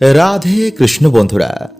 রাধে কৃষ্ণ বন্ধুরা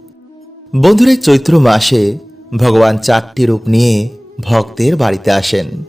বন্ধুরা চৈত্র মাসে ভগবান চারটি রূপ নিয়ে ভক্তের বাড়িতে আসেন।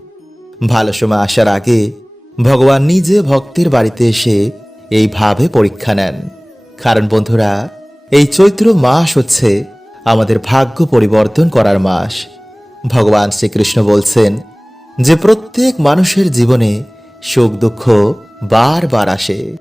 ভালো সময় আসার আগে ভগবান নিজে ভক্তের বাড়িতে এসে এইভাবে পরীক্ষা নেন। কারণ বন্ধুরা, এই চৈত্র মাস হচ্ছে আমাদের ভাগ্য পরিবর্তন করার মাস। ভগবান শ্রীকৃষ্ণ বলছেন যে, প্রত্যেক মানুষের জীবনে সুখ দুঃখ বারবার আসে।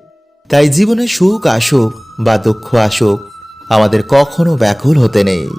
তাই জীবনে সুখ আসুক বা দুঃখ আসুক, আমাদের কখনো ব্যাকুল হতে নেই।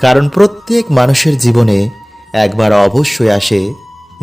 কারণ প্রত্যেক মানুষের জীবনে একবার অবশ্যই আসে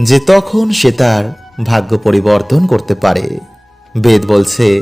যে তখন সে তার ভাগ্য পরিবর্তন করতে পারে। বেদ বলছে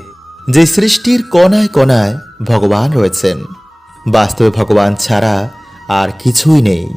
যে সৃষ্টির কণায় কণায় ভগবান রয়েছেন। বাস্তবে ভগবান ছাড়া আর কিছুই নেই।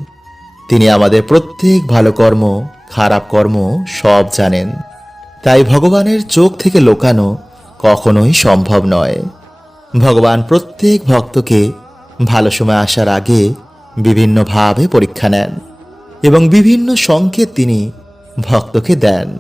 তিনি আমাদের প্রত্যেক ভালো কর্ম, খারাপ কর্ম সব জানেন। তাই ভগবানের চোখ থেকে লোকানো কখনোই সম্ভব নয়। ভগবান প্রত্যেক ভক্তকে ভালো সময় আসার আগে বিভিন্নভাবে পরীক্ষা নেন এবং বিভিন্ন সংকেত তিনি ভক্তকে দেন।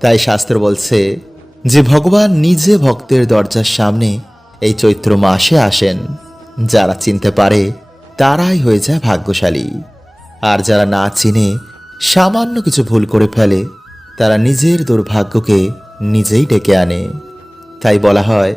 তাই শাস্ত্র বলছে যে, ভগবান নিজে ভক্তের দরজার সামনে এই চৈত্র মাসে আসেন। যারা চিনতে পারে, তারাই হয়ে যায় ভাগ্যশালী। আর যারা না চিনে, সামান্য কিছু ভুল করে ফেলে, তারা নিজের দুর্ভাগ্যকে নিজেই ডেকে আনে। তাই বলা হয়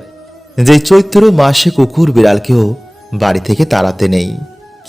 যে চৈত্র মাসে কুকুর বিড়ালকেও বাড়ি থেকে তাড়াতে নেই।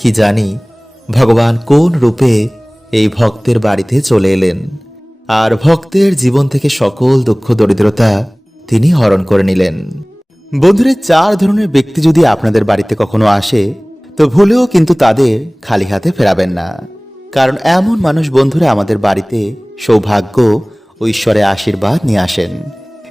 কি জানি ভগবান কোন রূপে এই ভক্তের বাড়িতে চলে এলেন। আর ভক্তের জীবন থেকে সকল দুঃখ, দরিদ্রতা তিনি হরণ করে নিলেন। বন্ধুরা, চার ধরনের ব্যক্তি যদি আপনাদের বাড়িতে কখনো আসে, তো ভুলেও কিন্তু তাদের খালি হাতে ফেরাবেন না। কারণ এমন মানুষ বন্ধুরা আমাদের বাড়িতে সৌভাগ্য ও ঈশ্বরের আশীর্বাদ নিয়ে আসেন।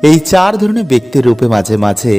এই চার ধরনের ব্যক্তির রূপে মাঝে মাঝে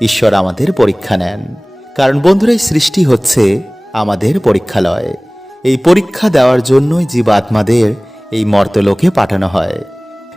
ঈশ্বর আমাদের পরীক্ষা নেন। কারণ বন্ধুরা, এই সৃষ্টি হচ্ছে আমাদের পরীক্ষালয়। এই পরীক্ষা দেওয়ার জন্যই জীবাত্মাদের এই মর্তলোকে পাঠানো হয়।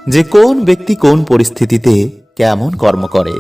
যে কোন ব্যক্তি কোন পরিস্থিতিতে কেমন কর্ম করে,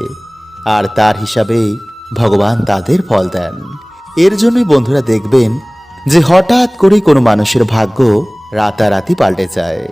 আর তার হিসাবেই ভগবান তাদের ফল দেন। এর জন্যই বন্ধুরা দেখবেন যে হঠাৎ করেই কোনো মানুষের ভাগ্য রাতারাতি পাল্টে যায়।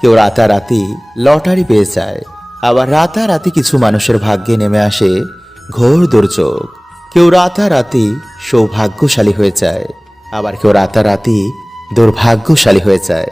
কেউ রাতারাতি লটারি পেয়ে যায়, আবার রাতারাতি কিছু মানুষের ভাগ্যে নেমে আসে ঘোর দুর্যোগ। কেউ রাতারাতি সৌভাগ্যশালী হয়ে যায়, আবার কেউ রাতারাতি দুর্ভাগ্যশালী হয়ে যায়।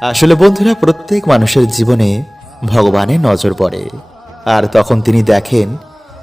আসলে বন্ধুরা, প্রত্যেক মানুষের জীবনে ভগবানের নজর পড়ে। আর তখন তিনি দেখেন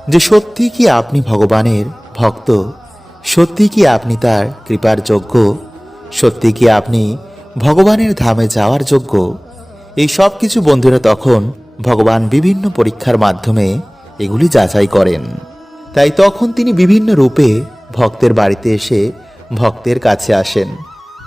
যে সত্যি কি আপনি ভগবানের ভক্ত, সত্যি কি আপনি তার কৃপার যোগ্য, সত্যি কি আপনি ভগবানের ধামে যাওয়ার যোগ্য। এই সব কিছু বন্ধুরা তখন ভগবান বিভিন্ন পরীক্ষার মাধ্যমে এগুলি যাচাই করেন। তাই তখন তিনি বিভিন্ন রূপে ভক্তের বাড়িতে এসে ভক্তের কাছে আসেন।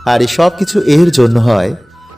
আর সব কিছু এর জন্য হয়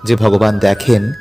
যে ভগবান দেখেন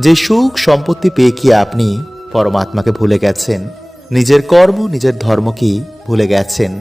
যে সুখ সম্পত্তি পেয়ে কি আপনি পরমাত্মাকে ভুলে গেছেন, নিজের কর্ম, নিজের ধর্ম কি ভুলে গেছেন,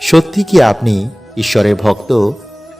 সত্যি কি আপনি ঈশ্বরের ভক্ত,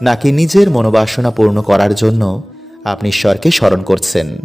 নাকি নিজের মনোবাসনা পূর্ণ করার জন্য আপনি ঈশ্বরকে স্মরণ করছেন?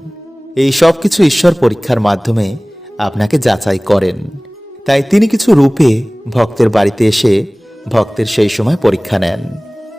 এই সব কিছু ঈশ্বর পরীক্ষার মাধ্যমে আপনাকে যাচাই করেন। তাই তিনি কিছু রূপে ভক্তের বাড়িতে এসে ভক্তের সেই সময় পরীক্ষা নেন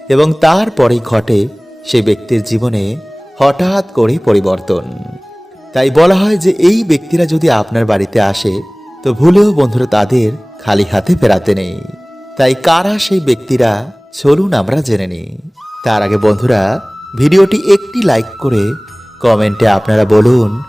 এবং তারপরেই ঘটে সেই ব্যক্তির জীবনে হঠাৎ করে পরিবর্তন। তাই বলা হয় যে এই ব্যক্তিরা যদি আপনার বাড়িতে আসে, তো ভুলেও বন্ধুরা তাদের খালি হাতে ফেরাতে নেই। তাই কারা সেই ব্যক্তিরা, চলুন আমরা জেনে নিই। তার আগে বন্ধুরা, ভিডিওটি একটি লাইক করে কমেন্টে আপনারা বলুন,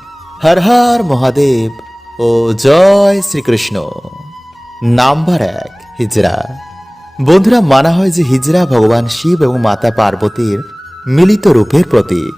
হর হর মহাদেব ও জয় শ্রীকৃষ্ণ। নাম্বার এক হিজরা বন্ধুরা, মানা হয় যে হিজরা ভগবান শিব এবং মাতা পার্বতীর মিলিত রূপের প্রতীক।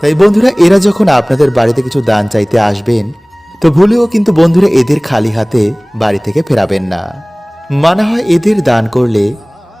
তাই বন্ধুরা, এরা যখন আপনাদের বাড়িতে কিছু দান চাইতে আসবেন, তো ভুলেও কিন্তু বন্ধুরা এদের খালি হাতে বাড়ি থেকে ফেরাবেন না। মানা হয় এদের দান করলে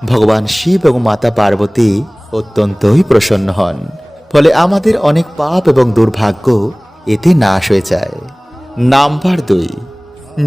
ভগবান শিব এবং মাতা পার্বতী অত্যন্তই প্রসন্ন হন। ফলে আমাদের অনেক পাপ এবং দুর্ভাগ্য এতে নাশ হয়ে যায়। নাম্বার দুই,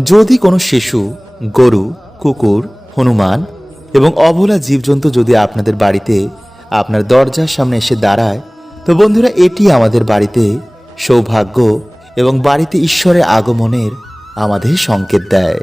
যদি কোনো শিশু, গরু, কুকুর, হনুমান এবং অবলা জীবজন্তু যদি আপনাদের বাড়িতে আপনার দরজার সামনে এসে দাঁড়ায়, তো বন্ধুরা এটি আমাদের বাড়িতে সৌভাগ্য এবং বাড়িতে ঈশ্বরের আগমনের আমাদের সংকেত দেয়।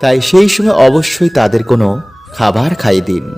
তাই সেই সময় অবশ্যই তাদের কোনো খাবার খাইয়ে দিন।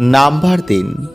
নাম্বার তিন,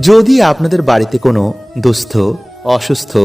যদি আপনাদের বাড়িতে কোনো দুস্থ, অসুস্থ,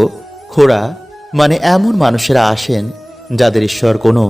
খোড়া মানে এমন মানুষেরা আসেন যাদের ঈশ্বর কোনো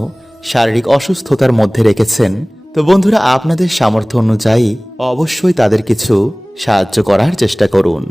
শারীরিক অসুস্থতার মধ্যে রেখেছেন, তো বন্ধুরা আপনাদের সামর্থ্য অনুযায়ী অবশ্যই তাদের কিছু সাহায্য করার চেষ্টা করুন।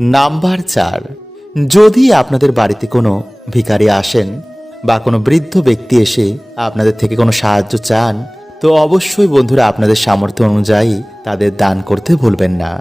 নাম্বার চার, যদি আপনাদের বাড়িতে কোনো ভিখারি আসেন বা কোনো বৃদ্ধ ব্যক্তি এসে আপনাদের থেকে কোনো সাহায্য চান, তো অবশ্যই বন্ধুরা আপনাদের সামর্থ্য অনুযায়ী তাদের দান করতে ভুলবেন না।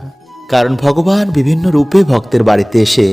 কারণ ভগবান বিভিন্ন রূপে ভক্তের বাড়িতে এসে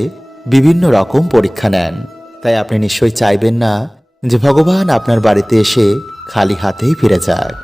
বিভিন্ন রকম পরীক্ষা নেন। তাই আপনি নিশ্চয়ই চাইবেন না যে ভগবান আপনার বাড়িতে এসে খালি হাতেই ফিরে যাক।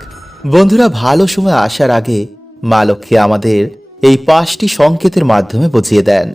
বন্ধুরা, ভালো সময় আসার আগে মা লক্ষ্মী আমাদের এই পাঁচটি সংকেতের মাধ্যমে বুঝিয়ে দেন।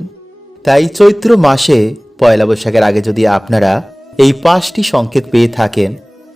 তাই চৈত্র মাসে পয়লা বৈশাখের আগে যদি আপনারা এই পাঁচটি সংকেত পেয়ে থাকেন,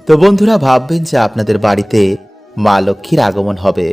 তো বন্ধুরা ভাববেন যে আপনাদের বাড়িতে মা লক্ষ্মীর আগমন হবে।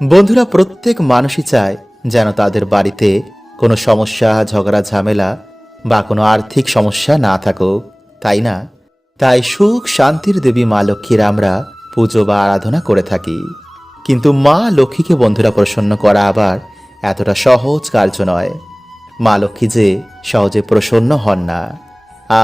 বন্ধুরা, প্রত্যেক মানুষই চায় যেন তাদের বাড়িতে কোনো সমস্যা, ঝগড়া, ঝামেলা বা কোনো আর্থিক সমস্যা না থাকুক, তাই না? তাই সুখ শান্তির দেবী মা লক্ষ্মীর আমরা পুজো বা আরাধনা করে থাকি। কিন্তু মা লক্ষ্মীকে বন্ধুরা প্রসন্ন করা আবার এতটা সহজ কার্য নয়। মা লক্ষ্মী যে সহজে প্রসন্ন হন না,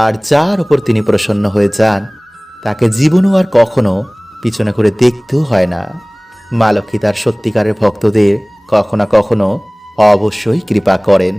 আর যার উপর তিনি প্রসন্ন হয়ে যান, তাকে জীবনও আর কখনো পিছনে করে দেখতেও হয় না। মা লক্ষ্মী তার সত্যিকারের ভক্তদের কখনো কখনো অবশ্যই কৃপা করেন,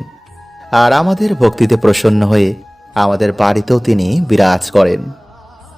আর আমাদের ভক্তিতে প্রসন্ন হয়ে আমাদের বাড়িতেও তিনি বিরাজ করেন।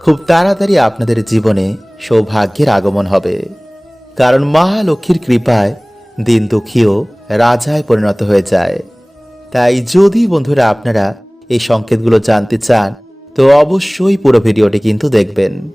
খুব তাড়াতাড়ি আপনাদের জীবনে সৌভাগ্যের আগমন হবে। কারণ মা লক্ষ্মীর কৃপায় দিন দুঃখীও রাজায় পরিণত হয়ে যায়। তাই যদি বন্ধুরা আপনারা এই সংকেতগুলো জানতে চান, তো অবশ্যই পুরো ভিডিওটি কিন্তু দেখবেন।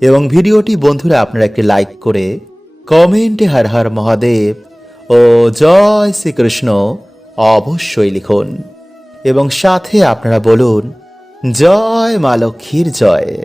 এবং ভিডিওটি বন্ধুরা আপনারা একটি লাইক করে কমেন্টে হর হর মহাদেব ও জয় শ্রীকৃষ্ণ অবশ্যই লিখুন। এবং সাথে আপনারা বলুন, জয় মা লক্ষ্মীর জয়।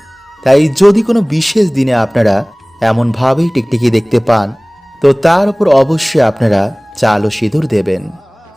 তাই যদি কোনো বিশেষ দিনে আপনারা এমনভাবেই টিকটিকি দেখতে পান, তো তার উপর অবশ্যই আপনারা চাল ও সিঁদুর দেবেন।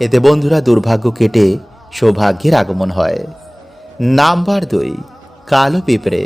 এতে বন্ধুরা দুর্ভাগ্য কেটে সৌভাগ্যের আগমন হয়। নাম্বার দুই, কালো পিঁপড়ে।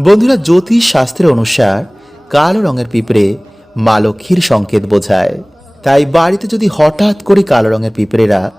বন্ধুরা, জ্যোতিষ শাস্ত্রের অনুসার কালো রঙের পিঁপড়ে মা লক্ষ্মীর সংকেত বোঝায়। তাই বাড়িতে যদি হঠাৎ করে কালো রঙের পিঁপড়েরা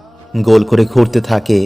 গোল করে ঘুরতে থাকে,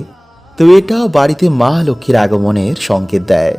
তো এটাও বাড়িতে মা লক্ষ্মীর আগমনের সংকেত দেয়।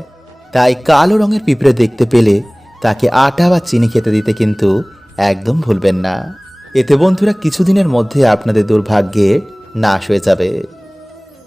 তাই কালো রঙের পিঁপড়ে দেখতে পেলে তাকে আটা বা চিনি খেতে দিতে কিন্তু একদম ভুলবেন না। এতে বন্ধুরা কিছুদিনের মধ্যে আপনাদের দুর্ভাগ্যে নাশ হয়ে যাবে।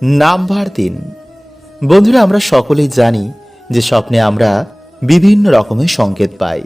নাম্বার তিন। বন্ধুরা, আমরা সকলেই জানি যে স্বপ্নে আমরা বিভিন্ন রকমের সংকেত পাই।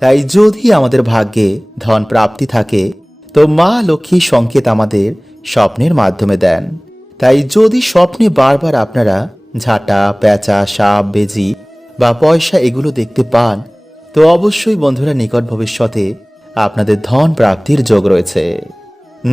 তাই যদি আমাদের ভাগ্যে ধন প্রাপ্তি থাকে, তো মা লক্ষ্মী সংকেত আমাদের স্বপ্নের মাধ্যমে দেন। তাই যদি স্বপ্নে বারবার আপনারা ঝাঁটা, পেঁচা, সাপ, বেজি বা পয়সা এগুলো দেখতে পান, তো অবশ্যই বন্ধুরা নিকট ভবিষ্যতে আপনাদের ধন প্রাপ্তির যোগ রয়েছে।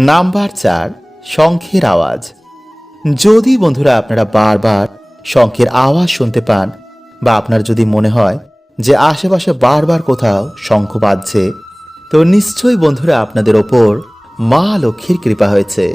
নাম্বার চার, শঙ্খের আওয়াজ। যদি বন্ধুরা আপনারা বারবার শঙ্খের আওয়াজ শুনতে পান বা আপনার যদি মনে হয় যে আশেপাশে বারবার কোথাও শঙ্খ বাজছে, তো নিশ্চয়ই বন্ধুরা আপনাদের ওপর মা লক্ষ্মীর কৃপা হয়েছে।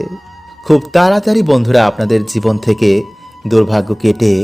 খুব তাড়াতাড়ি বন্ধুরা আপনাদের জীবন থেকে দুর্ভাগ্য কেটে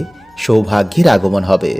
সৌভাগ্যের আগমন হবে।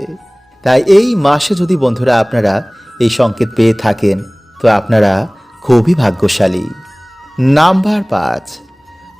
তাই এই মাসে যদি বন্ধুরা আপনারা এই সংকেত পেয়ে থাকেন, তো আপনারা খুবই ভাগ্যশালী। নাম্বার পাঁচ।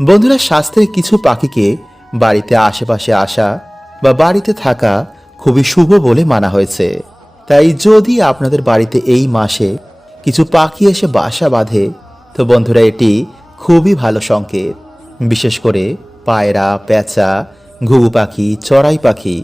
বন্ধুরা শাস্ত্রে কিছু পাখিকে বাড়িতে আশেপাশে আসা বা বাড়িতে থাকা খুবই শুভ বলে মানা হয়েছে। তাই যদি আপনাদের বাড়িতে এই মাসে কিছু পাখি এসে বাসা বাঁধে, তো বন্ধুরা, এটি খুবই ভালো সংকেত। বিশেষ করে পায়রা, পেঁচা, ঘুঘু পাখি, চড়াই পাখি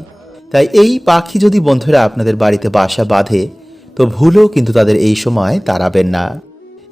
তাই এই পাখি যদি বন্ধুরা আপনাদের বাড়িতে বাসা বাঁধে, তো ভুলেও কিন্তু তাদের এই সময় তাড়াবেন না।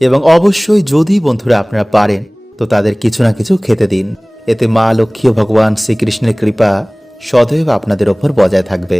এবং অবশ্যই যদি বন্ধুরা আপনারা পারেন, তো তাদের কিছু না কিছু খেতে দিন। এতে মা লক্ষ্মী ও ভগবান শ্রীকৃষ্ণের কৃপা সদৈব আপনাদের ওপর বজায় থাকবে।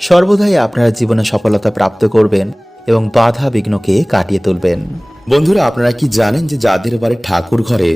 সর্বদাই আপনারা জীবনে সফলতা প্রাপ্ত করবেন এবং বাধা বিঘ্নকে কাটিয়ে তুলবেন। বন্ধুরা, আপনারা কি জানেন যে যাদের বাড়ি ঠাকুর ঘরে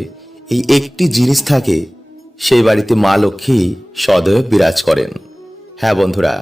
এই একটি জিনিস থাকে, সেই বাড়িতে মা লক্ষ্মী সদৈব বিরাজ করেন? হ্যাঁ বন্ধুরা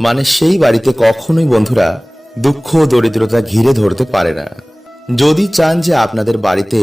মানে সেই বাড়িতে কখনোই বন্ধুরা দুঃখ দরিদ্রতা ঘিরে ধরতে পারে না। যদি চান যে আপনাদের বাড়িতে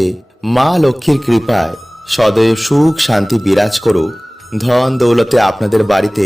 মা লক্ষ্মীর কৃপায় সদয় সুখ শান্তি বিরাজ করুক, ধন দৌলতে আপনাদের বাড়িতে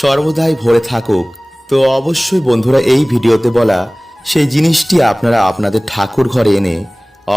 সর্বদাই ভরে থাকুক, তো অবশ্যই বন্ধুরা এই ভিডিওতে বলা সেই জিনিসটি আপনারা আপনাদের ঠাকুর ঘরে এনে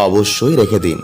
অবশ্যই রেখে দিন।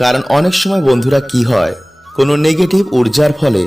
কারণ অনেক সময় বন্ধুরা কি হয়, কোনো নেগেটিভ ঊর্জার ফলে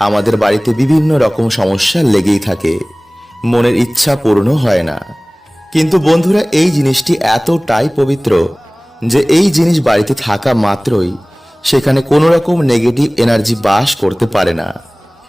আমাদের বাড়িতে বিভিন্ন রকম সমস্যা লেগেই থাকে। মনের ইচ্ছা পূর্ণ হয় না। কিন্তু বন্ধুরা, এই জিনিসটি এতটাই পবিত্র যে এই জিনিস বাড়িতে থাকা মাত্রই সেখানে কোনো রকম নেগেটিভ এনার্জি বাস করতে পারে না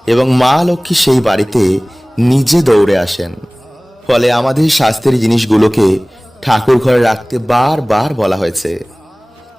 এবং মা লক্ষ্মী সেই বাড়িতে নিজে দৌড়ে আসেন। ফলে আমাদের স্বাস্থ্যের জিনিসগুলোকে ঠাকুর ঘরে রাখতে বারবার বলা হয়েছে।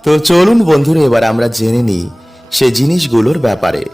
তো চলুন বন্ধুরা, এবার আমরা জেনে নিই সে জিনিসগুলোর ব্যাপারে।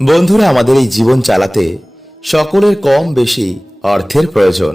বন্ধুরা, আমাদের এই জীবন চালাতে সকলের কম বেশি অর্থের প্রয়োজন।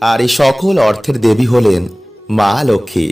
আর এই সকল অর্থের দেবী হলেন মা লক্ষ্মী।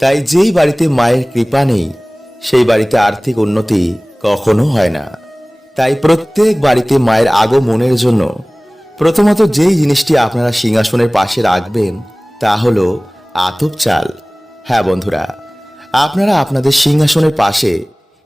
তাই যেই বাড়িতে মায়ের কৃপা নেই, সেই বাড়িতে আর্থিক উন্নতি কখনো হয় না। তাই প্রত্যেক বাড়িতে মায়ের আগমনের জন্য প্রথমত যেই জিনিসটি আপনারা সিংহাসনের পাশে রাখবেন, তা হলো আতপ চাল। হ্যাঁ বন্ধুরা, আপনারা আপনাদের সিংহাসনের পাশে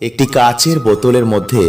একটি কাচের বোতলের মধ্যে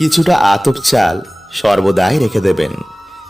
কিছুটা আতপ চাল সর্বদাই রেখে দেবেন।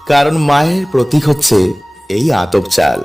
কারণ মায়ের প্রতীক হচ্ছে এই আতপ চাল।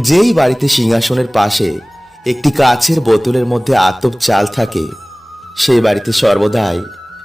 যেই বাড়িতে সিংহাসনের পাশে একটি কাচের বোতলের মধ্যে আতপ চাল থাকে, সেই বাড়িতে সর্বদাই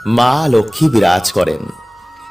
মা লক্ষ্মী বিরাজ করেন।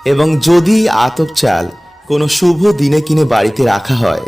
এবং যদি আতপ চাল কোনো শুভ দিনে কিনে বাড়িতে রাখা হয়,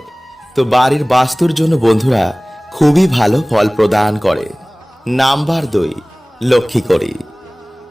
তো বাড়ির বাস্তুর জন্য বন্ধুরা খুবই ভালো ফল প্রদান করে। নাম্বার দুই, লক্ষ্মী করি।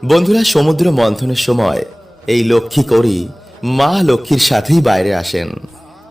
বন্ধুরা, সমুদ্র মন্থনের সময় এই লক্ষ্মী করি মা লক্ষ্মীর সাথেই বাইরে আসেন।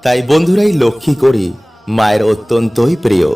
তাই বন্ধুরাই লক্ষ্মী করি মায়ের অত্যন্তই প্রিয়।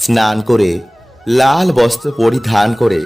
স্নান করে লাল বস্ত্র পরিধান করে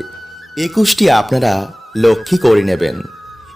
একুশটি আপনারা লক্ষ্মী করে নেবেন।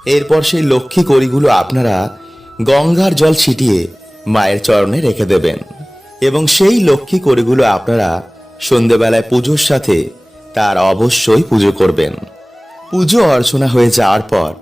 এরপর সেই লক্ষ্মী করিগুলো আপনারা গঙ্গার জল ছিটিয়ে মায়ের চরণে রেখে দেবেন এবং সেই লক্ষ্মী করিগুলো আপনারা সন্ধেবেলায় পুজোর সাথে তার অবশ্যই পুজো করবেন। পুজো অর্চনা হয়ে যাওয়ার পর,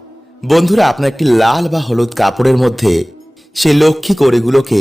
বন্ধুরা আপনার একটি লাল বা হলুদ কাপড়ের মধ্যে সে লক্ষ্মী কড়িগুলোকে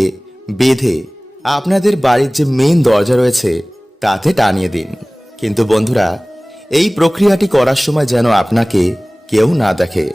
বেঁধে আপনাদের বাড়ির যে মেন দরজা রয়েছে, তাতে টানিয়ে দিন। কিন্তু বন্ধুরা, এই প্রক্রিয়াটি করার সময় যেন আপনাকে কেউ না দেখে।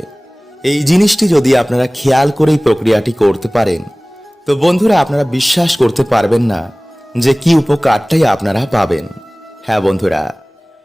এই জিনিসটি যদি আপনারা খেয়াল করে এই প্রক্রিয়াটি করতে পারেন, তো বন্ধুরা আপনারা বিশ্বাস করতে পারবেন না যে কি উপকারটাই আপনারা পাবেন। হ্যাঁ বন্ধুরা,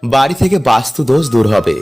বাড়ি থেকে বাস্তু দোষ দূর হবে।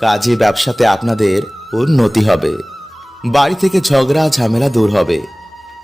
কাজে, ব্যবসাতে আপনাদের উন্নতি হবে। বাড়ি থেকে ঝগড়া, ঝামেলা দূর হবে।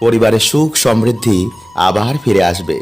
পরিবারের সুখ, সমৃদ্ধি আবার ফিরে আসবে।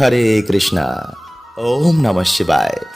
হরে কৃষ্ণা। ওম নমঃ শিবায়।